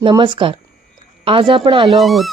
नमस्कार. आज आपण आलो आहोत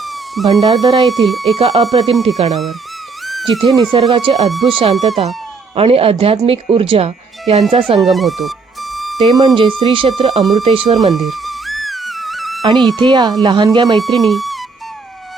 भंडारदरा येथील एका अप्रतिम ठिकाणावर. जिथे निसर्गाची अद्भुत शांतता आणि आध्यात्मिक ऊर्जा यांचा संगम होतो. ते म्हणजे श्री क्षेत्र अमृतेश्वर मंदिर. आणि इथे या लहानग्या मैत्रिणी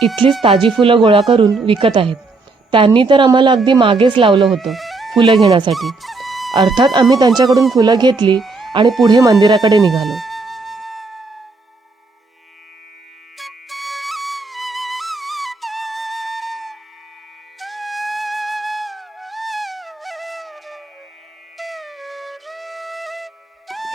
इथलीच ताजी फुलं गोळा करून विकत आहेत. त्यांनी तर आम्हाला अगदी मागेच लावलं होतं फुलं घेण्यासाठी. अर्थात आम्ही त्यांच्याकडून फुलं घेतली आणि पुढे मंदिराकडे निघालो.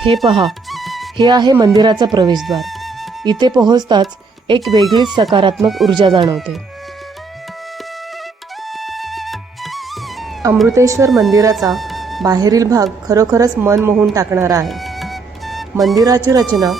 हे पहा हे आहे मंदिराचं प्रवेशद्वार. इथे पोहोचताच एक वेगळीच सकारात्मक ऊर्जा जाणवते. अमृतेश्वर मंदिराचा बाहेरील भाग खरोखरच मन मोहून टाकणारा आहे. मंदिराची रचना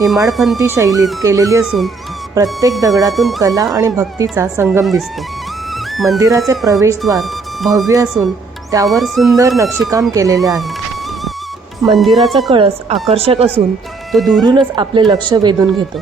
हेमाडपंथी शैलीत केलेली असून प्रत्येक दगडातून कला आणि भक्तीचा संगम दिसतो. मंदिराचे प्रवेशद्वार भव्य असून त्यावर सुंदर नक्षीकाम केलेले आहे. मंदिराचा कळस आकर्षक असून तो दुरूनच आपले लक्ष वेधून घेतो.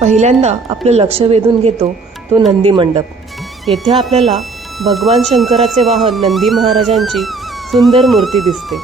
पहिल्यांदा आपलं लक्ष वेधून घेतो तो नंदी मंडप. येथे आपल्याला भगवान शंकराचे वाहन नंदी महाराजांची सुंदर मूर्ती दिसते.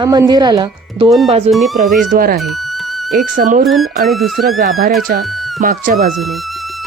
या मंदिराला दोन बाजूंनी प्रवेशद्वार आहे. एक समोरून आणि दुसरं गाभाऱ्याच्या मागच्या बाजूने.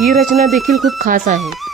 ही रचना देखील खूप खास आहे.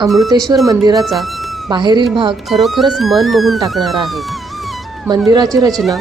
अमृतेश्वर मंदिराचा बाहेरील भाग खरोखरच मन मोहून टाकणारा आहे. मंदिराची रचना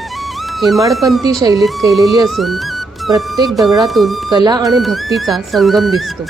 हेमाडपंथी शैलीत केलेली असून प्रत्येक दगडातून कला आणि भक्तीचा संगम दिसतो.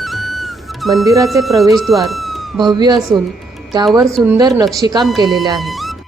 मंदिराचे प्रवेशद्वार भव्य असून त्यावर सुंदर नक्षीकाम केलेले आहे.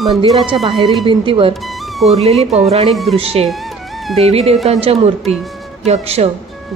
मंदिराच्या बाहेरील भिंतीवर कोरलेली पौराणिक दृश्ये देवी देवतांच्या मूर्ती यक्ष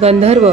गंधर्व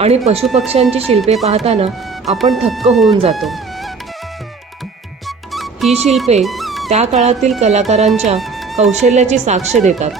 आणि पशुपक्ष्यांची शिल्पे पाहताना आपण थक्क होऊन जातो. ही शिल्पे त्या काळातील कलाकारांच्या कौशल्याची साक्ष देतात.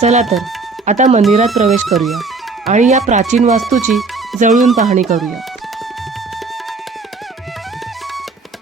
चला तर आता मंदिरात प्रवेश करूया आणि या प्राचीन वास्तूची जळून पाहणी करूया.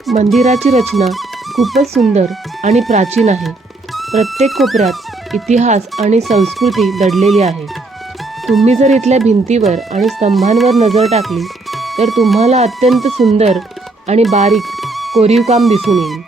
मंदिराची रचना खूपच सुंदर आणि प्राचीन आहे. प्रत्येक कोपऱ्यात इतिहास आणि संस्कृती दडलेली आहे. तुम्ही जर इथल्या भिंतीवर आणि स्तंभांवर नजर टाकली तर तुम्हाला अत्यंत सुंदर आणि बारीक कोरीवकाम दिसून येईल.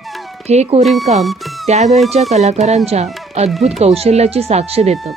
हे कोरीवकाम त्यावेळच्या कलाकारांच्या अद्भुत कौशल्याची साक्ष देतं.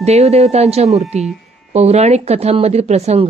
देवदेवतांच्या मूर्ती पौराणिक कथांमधील प्रसंग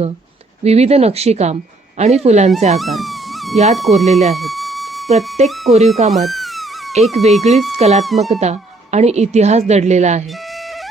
विविध नक्षीकाम आणि फुलांचे आकार यात कोरलेले आहेत. प्रत्येक कोरीवकामात एक वेगळीच कलात्मकता आणि इतिहास दडलेला आहे.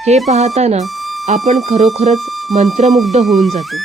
हे पाहताना आपण खरोखरच मंत्रमुग्ध होऊन जातो.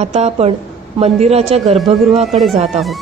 आता आपण मंदिराच्या गर्भगृहाकडे जात आहोत.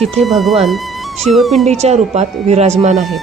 जिथे भगवान शिवपिंडीच्या रूपात विराजमान आहेत.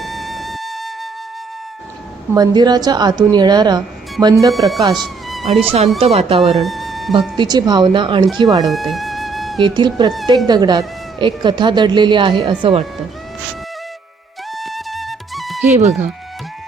मंदिराच्या आतून येणारा मंद प्रकाश आणि शांत वातावरण भक्तीची भावना आणखी वाढवते. येथील प्रत्येक दगडात एक कथा दडलेली आहे असं वाटतं. हे बघा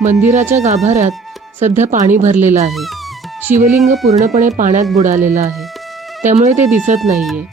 मंदिराच्या गाभाऱ्यात सध्या पाणी भरलेलं आहे. शिवलिंग पूर्णपणे पाण्यात बुडालेलं आहे. त्यामुळे ते दिसत नाहीये.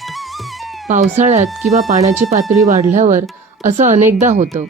पावसाळ्यात किंवा पाण्याची पातळी वाढल्यावर असं अनेकदा होतं.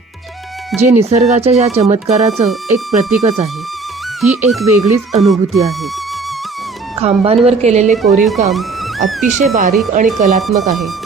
जे निसर्गाच्या या चमत्काराचं एक प्रतीकच आहे. ही एक वेगळीच अनुभूती आहे. खांबांवर केलेले कोरीव काम अतिशय बारीक आणि कलात्मक आहे.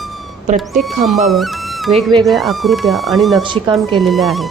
प्रत्येक खांबावर वेगवेगळ्या आकृत्या आणि नक्षीकाम केलेले आहे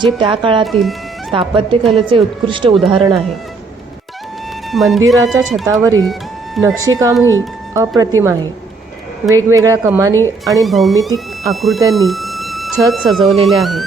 जे त्या काळातील स्थापत्यकलेचे उत्कृष्ट उदाहरण आहे. मंदिराच्या छतावरील नक्षीकामही अप्रतिम आहे. वेगवेगळ्या कमानी आणि भौमितिक आकृत्यांनी छत सजवलेले आहे.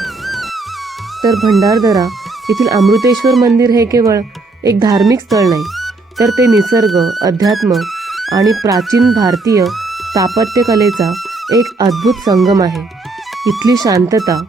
तर भंडारदरा येथील अमृतेश्वर मंदिर हे केवळ एक धार्मिक स्थळ नाही तर ते निसर्ग अध्यात्म आणि प्राचीन भारतीय स्थापत्यकलेचा एक अद्भुत संगम आहे. इथली शांतता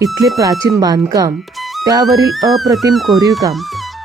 इथले प्राचीन बांधकाम त्यावरील अप्रतिम कोरीवकाम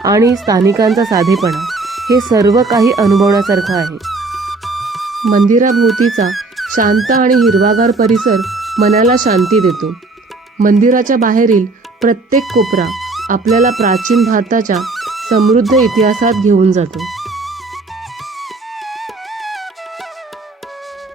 आणि स्थानिकांचा साधेपणा हे सर्व काही अनुभवण्यासारखं आहे. मंदिराभोवतीचा शांत आणि हिरवागार परिसर मनाला शांती देतो. मंदिराच्या बाहेरील प्रत्येक कोपरा आपल्याला प्राचीन भारताच्या समृद्ध इतिहासात घेऊन जातो.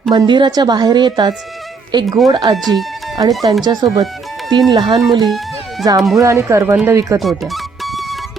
मंदिराच्या बाहेर येताच एक गोड आजी आणि त्यांच्यासोबत तीन लहान मुली जांभूळ आणि करवंद विकत होत्या.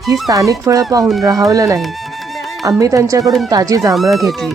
ही स्थानिक फळं पाहून राहावलं नाही. आम्ही त्यांच्याकडून ताजी जांभळं घेतली.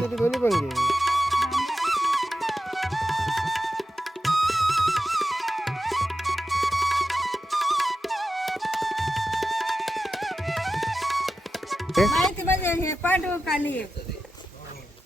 माहिती म्हणजे हे पांढरू खाली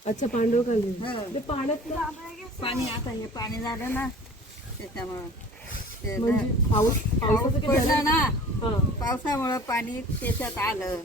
अच्छा पांडव खाली हं. पाण्यात पाणी आता हे पाणी झालं ना त्याच्यामुळं ते म्हणजे पाऊस पाऊस पडला ना हा. पावसामुळं पाणी त्याच्यात आलं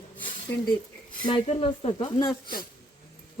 पिंडीत नाहीतर नसतं का? नसतं.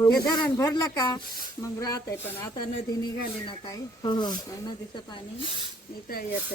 हे. धरण भरलं का? मग राहत आहे पण आता नदी निघाली ना ताई. हा हा. नदीचं पाणी इथं येत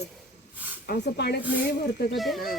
असं पाण्यात नेहमी भरतं का ते?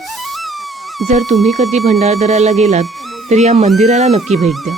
जर तुम्ही कधी भंडारदऱ्याला गेलात तर या मंदिराला नक्की भेट द्या.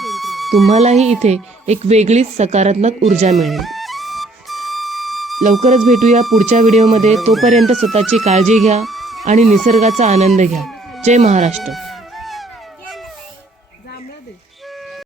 तुम्हालाही इथे एक वेगळीच सकारात्मक ऊर्जा मिळेल. लवकरच भेटूया पुढच्या व्हिडिओमध्ये. तोपर्यंत स्वतःची काळजी घ्या आणि निसर्गाचा आनंद घ्या. जय महाराष्ट्र.